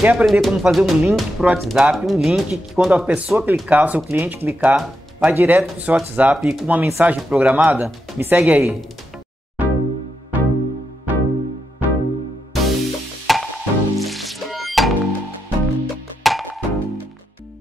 Quer aprender como fazer um link para o WhatsApp, um link que quando a pessoa clicar, o seu cliente clicar, vai direto para o seu WhatsApp com uma mensagem programada? Me segue aí.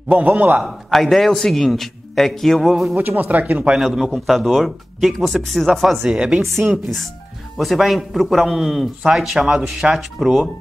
Bom, vamos lá. A ideia é o seguinte: é que eu vou, te mostrar aqui no painel do meu computador o que, que você precisa fazer. É bem simples. Você vai procurar um site chamado Chat Pro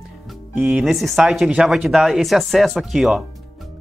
e nesse site ele já vai te dar esse acesso aqui, ó,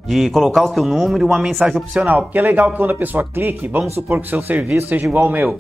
de colocar o seu número e uma mensagem opcional. Porque é legal que quando a pessoa clique, vamos supor que o seu serviço seja igual ao meu.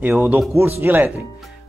Eu dou curso de lettering.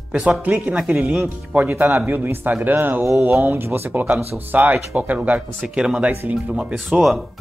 A pessoa clique naquele link que pode estar na bio do Instagram ou onde você colocar no seu site, qualquer lugar que você queira mandar esse link para uma pessoa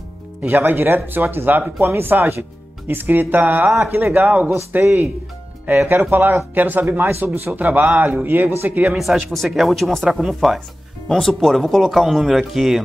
e já vai direto para o seu WhatsApp com a mensagem escrita: Ah, que legal, gostei, é, eu quero falar, quero saber mais sobre o seu trabalho. E aí você cria a mensagem que você quer, eu vou te mostrar como faz. Vamos supor, eu vou colocar um número aqui,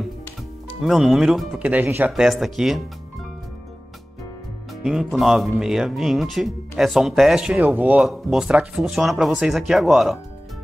o meu número, porque daí a gente já testa aqui. 59620. É só um teste, eu vou mostrar que funciona para vocês aqui agora. Ó.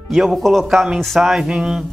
E eu vou colocar a mensagem.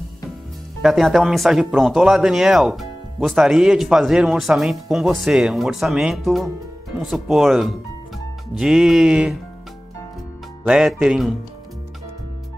Já tem até uma mensagem pronta. Olá, Daniel. Gostaria de fazer um orçamento com você. Um orçamento, vamos supor, de lettering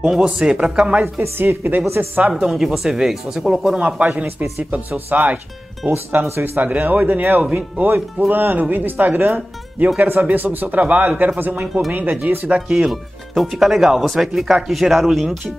com você, para ficar mais específico, e daí você sabe de onde você veio. Se você colocou numa página específica do seu site, ou se está no seu Instagram, oi Daniel, vim, oi fulano, eu vim do Instagram e eu quero saber sobre o seu trabalho, quero fazer uma encomenda disso e daquilo. Então fica legal, você vai clicar aqui gerar o link,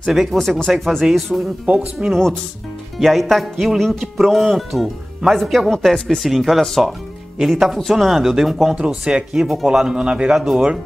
você vê que você consegue fazer isso em poucos minutos. E aí tá aqui o link pronto. Mas o que acontece com esse link? Olha só, ele está funcionando. Eu dei um Ctrl C aqui, vou colar no meu navegador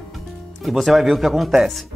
e você vai ver o que acontece.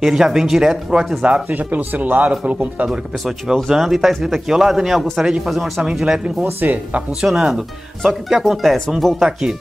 Ele já vem direto para o WhatsApp, seja pelo celular ou pelo computador que a pessoa estiver usando, e está escrito aqui: Olá, Daniel, gostaria de fazer um orçamento de lettering com você. Está funcionando. Só que o que acontece? Vamos voltar aqui.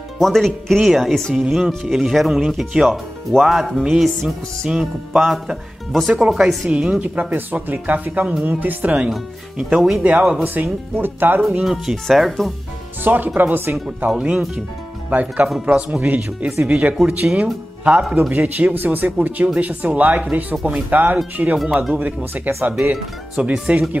Quando ele cria esse link, ele gera um link aqui, ó, WADME55 pata. Você colocar esse link para a pessoa clicar fica muito estranho. Então o ideal é você encurtar o link, certo? Só que para você encurtar o link, vai ficar para o próximo vídeo. Esse vídeo é curtinho, rápido, objetivo. Se você curtiu, deixa seu like, deixa seu comentário, tire alguma dúvida que você quer saber sobre seja o que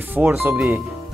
for, sobre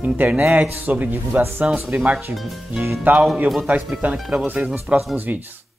internet, sobre divulgação, sobre marketing digital e eu vou estar explicando aqui para vocês nos próximos vídeos.